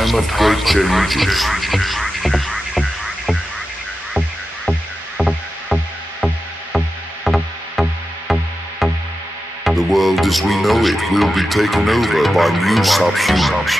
Time of great changes. The world as we know it will be taken over by new subhumans.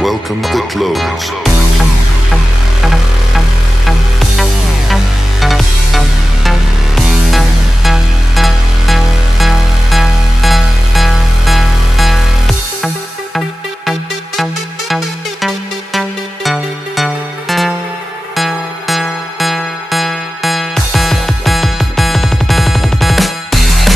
Welcome the clones.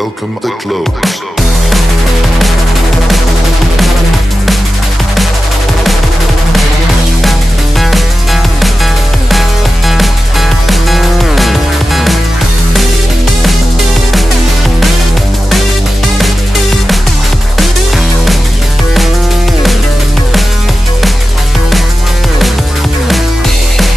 Welcome the clones.